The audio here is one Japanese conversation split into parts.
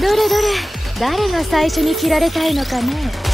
どれどれ誰が最初に切られたいのかね。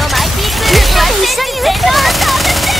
私たちやりました